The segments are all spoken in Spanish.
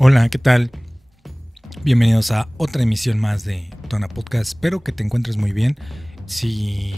Hola, ¿qué tal? Bienvenidos a otra emisión más de Tona Podcast. Espero que te encuentres muy bien. Si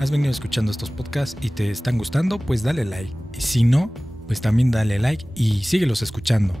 has venido escuchando estos podcasts y te están gustando, pues dale like. Y si no, pues también dale like y síguelos escuchando.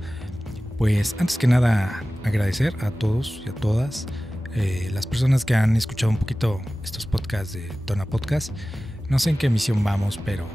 Pues antes que nada, agradecer a todos y a todas eh, las personas que han escuchado un poquito estos podcasts de Tona Podcast. No sé en qué emisión vamos, pero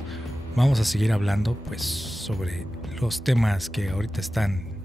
vamos a seguir hablando pues sobre los temas que ahorita están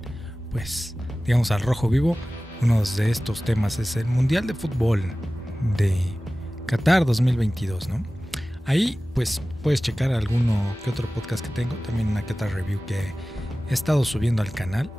pues digamos al rojo vivo. Uno de estos temas es el Mundial de Fútbol de Qatar 2022, ¿no? Ahí pues puedes checar alguno que otro podcast que tengo, también una Qatar review que he estado subiendo al canal.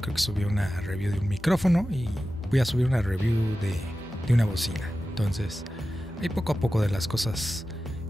Creo que subí una review de un micrófono y voy a subir una review de, de una bocina. Entonces, ahí poco a poco de las cosas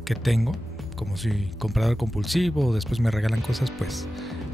que tengo, como soy comprador compulsivo, después me regalan cosas, pues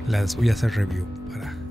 las voy a hacer review para,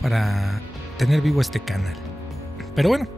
para tener vivo este canal. Pero bueno,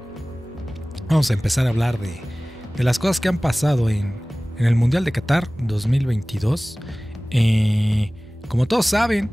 vamos a empezar a hablar de, de las cosas que han pasado en, en, el Mundial de Qatar 2022. Eh, como todos saben,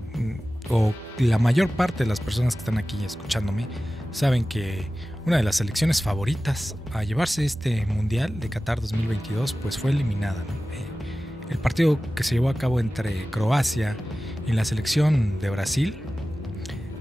o la mayor parte de las personas que están aquí escuchándome, saben que una de las selecciones favoritas a llevarse este Mundial de Qatar 2022 pues fue eliminada. Eh, el partido que se llevó a cabo entre Croacia y la selección de Brasil,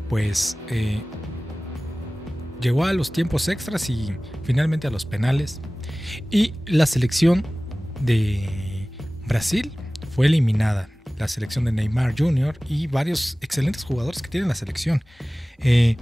pues eh, llegó a los tiempos extras y finalmente a los penales. Y la selección de Brasil fue eliminada. La selección de Neymar Jr. y varios excelentes jugadores que tiene la selección. Eh,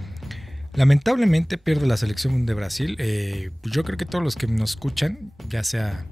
lamentablemente pierde la selección de Brasil. Eh, pues yo creo que todos los que nos escuchan, ya sea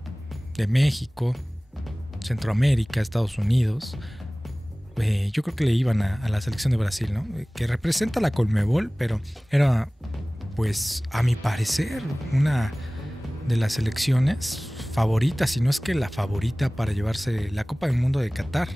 de México, Centroamérica, Estados Unidos, eh, yo creo que le iban a, a, la selección de Brasil, ¿no? Que representa la Colmebol, pero era, pues, a mi parecer, una de las selecciones favoritas, si no es que la favorita para llevarse la Copa del Mundo de Qatar,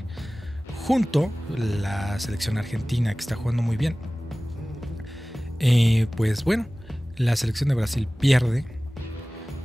junto la selección argentina que está jugando muy bien. Eh, pues bueno, la selección de Brasil pierde.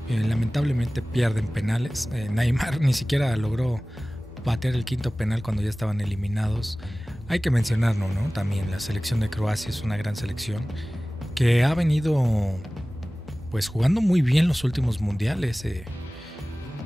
Eh, lamentablemente pierden penales. Eh, Neymar ni siquiera logró bater el quinto penal cuando ya estaban eliminados. Hay que mencionarlo, ¿no? También la selección de Croacia es una gran selección que ha venido pues jugando muy bien los últimos mundiales. Eh,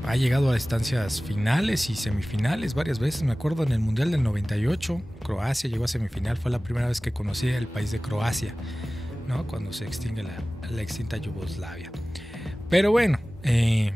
ha llegado a estancias finales y semifinales varias veces. Me acuerdo en el Mundial del 98, Croacia llegó a semifinal. Fue la primera vez que conocí el país de Croacia, ¿no? Cuando se extingue la, la extinta Yugoslavia. Pero bueno, eh,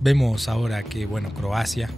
vemos ahora que, bueno, Croacia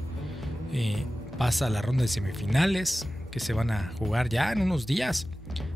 eh, pasa a la ronda de semifinales que se van a jugar ya en unos días.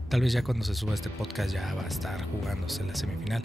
Tal vez ya cuando se suba este podcast ya va a estar jugándose la semifinal.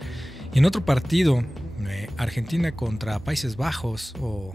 Y en otro partido, eh, Argentina contra Países Bajos o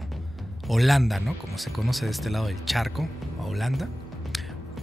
Holanda, ¿no? Como se conoce de este lado del charco, Holanda.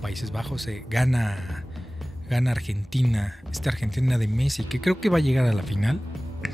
Países Bajos se gana, gana Argentina, esta Argentina de Messi, que creo que va a llegar a la final.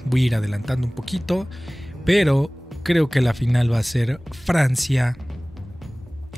Voy a ir adelantando un poquito, pero creo que la final va a ser Francia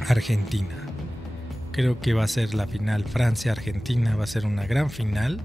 Argentina. Creo que va a ser la final Francia-Argentina, va a ser una gran final.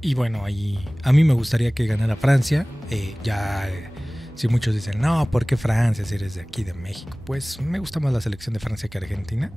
Y bueno, ahí a mí me gustaría que ganara Francia. Eh, ya, eh, si muchos dicen, no, ¿por qué Francia si eres de aquí, de México? Pues me gusta más la selección de Francia que Argentina.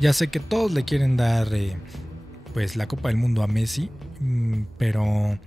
Ya sé que todos le quieren dar eh, pues la Copa del Mundo a Messi, mm, pero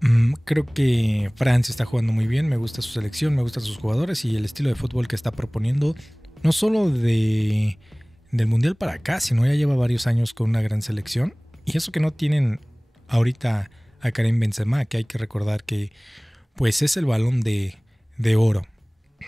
mm, creo que Francia está jugando muy bien, me gusta su selección, me gustan sus jugadores y el estilo de fútbol que está proponiendo no solo de, del Mundial para acá, sino ya lleva varios años con una gran selección. Y eso que no tienen ahorita a Karim Benzema, que hay que recordar que pues es el balón de, de oro,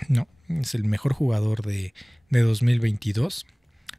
¿no? Es el mejor jugador de, de 2022,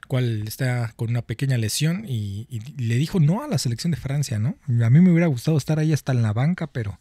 cual está con una pequeña lesión y, le dijo no a la selección de Francia, ¿no? A mí me hubiera gustado estar ahí hasta en la banca, pero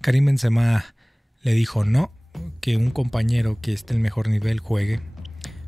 Karim Benzema le dijo no, que un compañero que esté en el mejor nivel juegue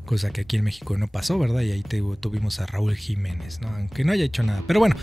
cosa que aquí en México no pasó, ¿verdad? Y ahí tuvimos a Raúl Jiménez, ¿no? Aunque no haya hecho nada. Pero bueno,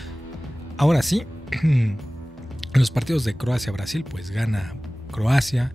ahora sí, en los partidos de Croacia-Brasil, pues gana Croacia,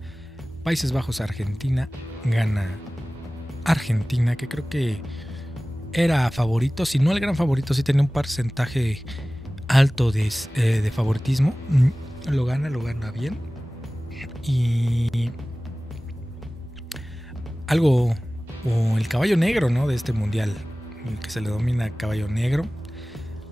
Países Bajos-Argentina, gana Argentina, que creo que era favorito, si no el gran favorito, sí tenía un porcentaje alto de, eh, de favoritismo. Lo gana, lo gana bien. Y algo o el caballo negro ¿no? de este mundial, el que se le domina caballo negro.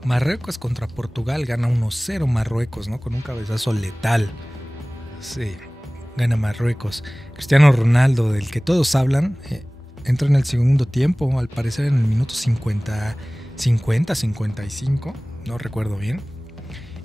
Marruecos contra Portugal gana 1-0 Marruecos, ¿no? Con un cabezazo letal. Sí, gana Marruecos. Cristiano Ronaldo, del que todos hablan, eh, entra en el segundo tiempo, al parecer en el minuto 50, 50, 55, no recuerdo bien.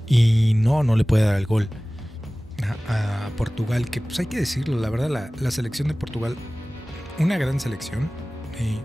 Y no, no le puede dar el gol a, Portugal, que pues hay que decirlo, la verdad, la, selección de Portugal, una gran selección. Eh,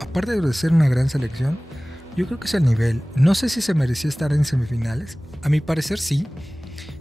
aparte de ser una gran selección, yo creo que es el nivel. No sé si se merecía estar en semifinales. A mi parecer sí.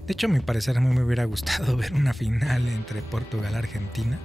De hecho, a mi parecer a mí me hubiera gustado ver una final entre Portugal y Argentina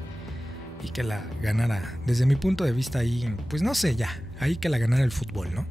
y que la ganara. Desde mi punto de vista ahí, pues no sé ya, ahí que la ganara el fútbol, ¿no?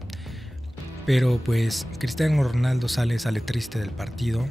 Pero pues Cristiano Ronaldo sale, sale triste del partido.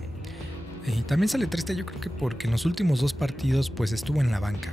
Y también sale triste yo creo que porque en los últimos dos partidos pues estuvo en la banca.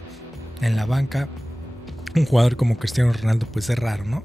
En la banca un jugador como Cristiano Ronaldo pues es raro, ¿no?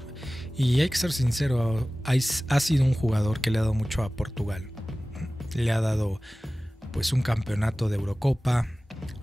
Y hay que ser sincero, ha sido un jugador que le ha dado mucho a Portugal. Le ha dado pues un campeonato de Eurocopa,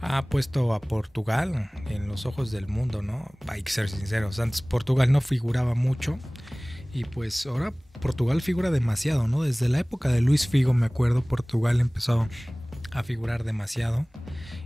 ha puesto a Portugal en los ojos del mundo, ¿no? Hay que ser sinceros, antes Portugal no figuraba mucho y pues ahora Portugal figura demasiado, ¿no? Desde la época de Luis Figo, me acuerdo, Portugal empezó a figurar demasiado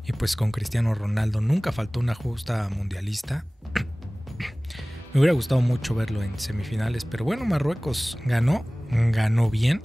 y pues con Cristiano Ronaldo nunca faltó una justa mundialista. me hubiera gustado mucho verlo en semifinales, pero bueno, Marruecos ganó, ganó bien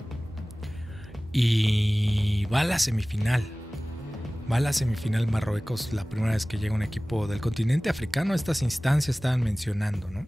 y va a la semifinal va a la semifinal Marruecos la primera vez que llega un equipo del continente africano. Estas instancias estaban mencionando, ¿no?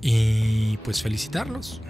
Y pues felicitarlos.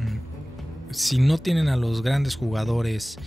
Si no tienen a los grandes jugadores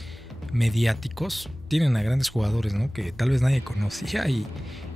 mediáticos, tienen a grandes jugadores, ¿no? Que tal vez nadie conocía y,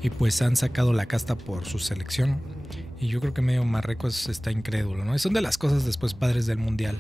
y pues han sacado la casta por su selección. Y yo creo que medio Marruecos está incrédulo, ¿no? Son de las cosas después padres del Mundial.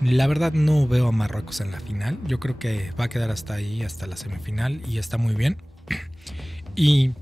La verdad no veo a Marruecos en la final. Yo creo que va a quedar hasta ahí, hasta la semifinal y está muy bien. Y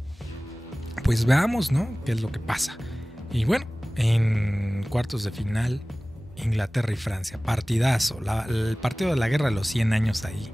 pues veamos, ¿no? ¿Qué es lo que pasa? Y bueno, en cuartos de final, Inglaterra y Francia. Partidazo. el partido de la guerra de los 100 años ahí.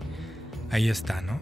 Ahí está, ¿no?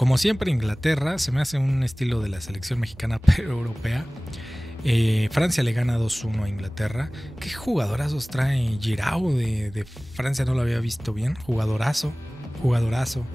Como siempre, Inglaterra se me hace un estilo de la selección mexicana, pero europea. Eh, Francia le gana 2-1 a Inglaterra. ¿Qué jugadorazos trae Girao de, Francia? No lo había visto bien. Jugadorazo, jugadorazo.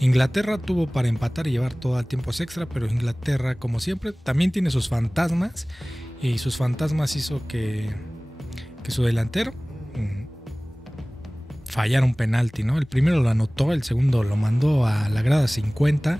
Inglaterra tuvo para empatar y llevar todo a tiempos extra, pero Inglaterra, como siempre, también tiene sus fantasmas. Y sus fantasmas hizo que, que su delantero mm, fallara un penalti, ¿no? El primero lo anotó, el segundo lo mandó a la grada 50.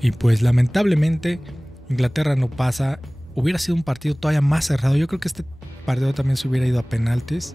Y pues lamentablemente Inglaterra no pasa hubiera sido un partido todavía más cerrado. Yo creo que este partido también se hubiera ido a penaltis,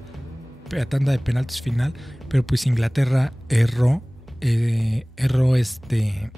a tanda de penaltis final, pero pues Inglaterra erró, eh, erró este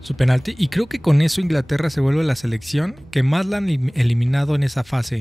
su penalti y creo que con eso Inglaterra se vuelve la selección que más la han eliminado en esa fase,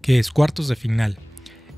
que es cuartos de final.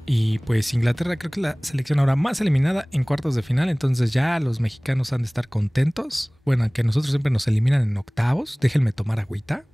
Y pues Inglaterra creo que es la selección ahora más eliminada en cuartos de final. Entonces ya los mexicanos han de estar contentos. Bueno, que nosotros siempre nos eliminan en octavos. Déjenme tomar agüita.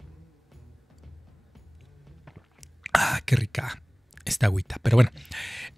Ah, qué rica esta agüita. Pero bueno,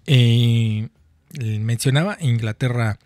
eh, mencionaba Inglaterra,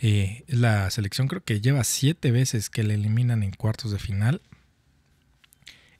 eh, la selección creo que lleva siete veces que le eliminan en cuartos de final.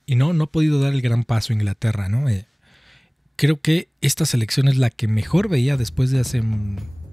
Y no, no ha podido dar el gran paso Inglaterra, ¿no? Eh, creo que esta selección es la que mejor veía después de hace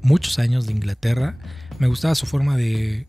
muchos años de Inglaterra. Me gustaba su forma de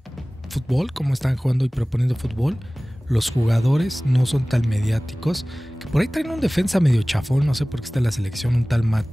fútbol, cómo están jugando y proponiendo fútbol los jugadores no son tan mediáticos. Que por ahí traen un defensa medio chafón, no sé por qué está en la selección, un tal Matt,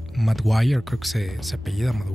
Wire, creo que se, apellida Matt.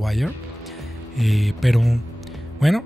Eh, pero bueno,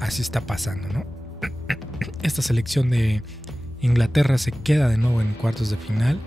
así está pasando, ¿no? Esta selección de Inglaterra se queda de nuevo en cuartos de final.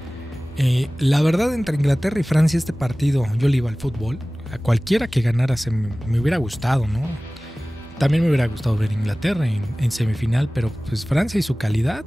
Eh, la verdad, entre Inglaterra y Francia, este partido, yo le iba al fútbol. A cualquiera que ganara se me hubiera gustado, ¿no? También me hubiera gustado ver Inglaterra en, semifinal, pero pues Francia y su calidad.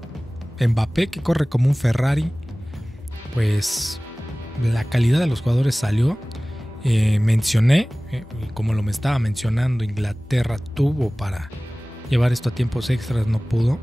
Mbappé que corre como un Ferrari. Pues la calidad de los jugadores salió. Eh, mencioné, eh, como lo me estaba mencionando, Inglaterra tuvo para llevar esto a tiempos extras, no pudo.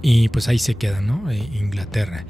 Y pues ahí se queda, ¿no? Inglaterra.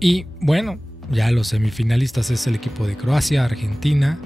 Y bueno, ya los semifinalistas es el equipo de Croacia, Argentina,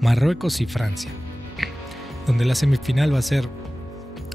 Marruecos y Francia donde la semifinal va a ser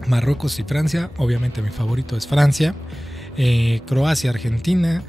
Marruecos y Francia. Obviamente mi favorito es Francia. Eh, Croacia, Argentina.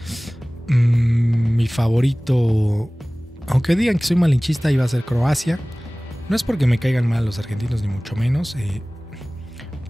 Mm, mi favorito aunque digan que soy malinchista, iba a ser Croacia. No es porque me caigan mal los argentinos, ni mucho menos. Eh,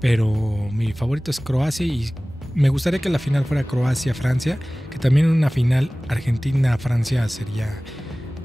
pero mi favorito es Croacia y me gustaría que la final fuera Croacia-Francia, que también una final Argentina-Francia sería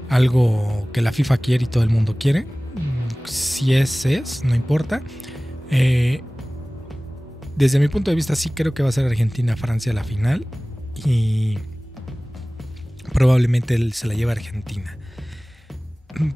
algo que la FIFA quiere y todo el mundo quiere. Si es, es, no importa. Eh, desde mi punto de vista sí creo que va a ser Argentina-Francia la final y probablemente él se la lleva Argentina.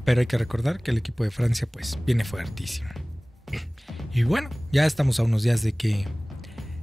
Pero hay que recordar que el equipo de Francia pues viene fuertísimo. Y bueno, ya estamos a unos días de que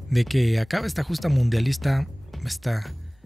de que acabe esta justa mundialista, esta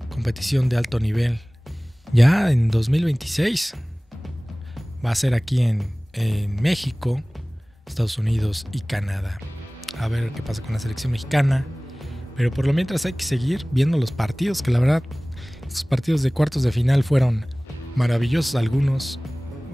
competición de alto nivel. Ya en 2026 va a ser aquí en, en México, Estados Unidos y Canadá. A ver qué pasa con la selección mexicana. Pero por lo mientras hay que seguir viendo los partidos, que la verdad, estos partidos de cuartos de final fueron maravillosos algunos.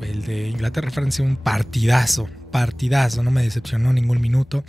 El de Inglaterra-Francia, un partidazo, partidazo, no me decepcionó ningún minuto.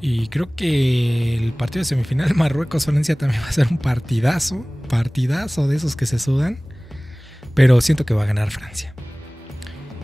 Y creo que el partido de semifinal Marruecos-Francia también va a ser un partidazo, partidazo de esos que se sudan. Pero siento que va a ganar Francia.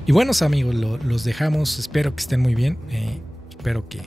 Y buenos amigos, los dejamos. Espero que estén muy bien. Eh, espero que,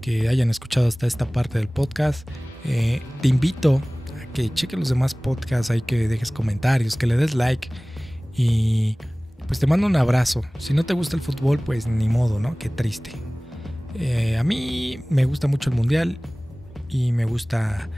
que, hayan escuchado hasta esta parte del podcast. Eh, te invito a que cheques los demás podcasts, hay que dejes comentarios, que le des like. Y pues te mando un abrazo. Si no te gusta el fútbol, pues ni modo, ¿no? Qué triste. Eh, a mí me gusta mucho el mundial y me gusta,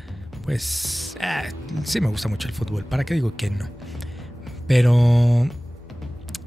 pues, eh, sí me gusta mucho el fútbol. ¿Para qué digo que no? Pero,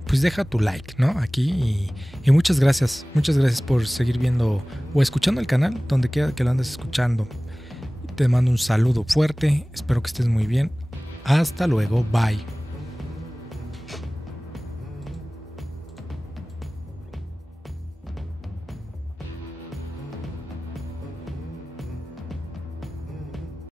pues deja tu like, ¿no? Aquí y, muchas gracias, muchas gracias por seguir viendo o escuchando el canal, donde quiera que lo andes escuchando. Te mando un saludo fuerte, espero que estés muy bien. Hasta luego, bye.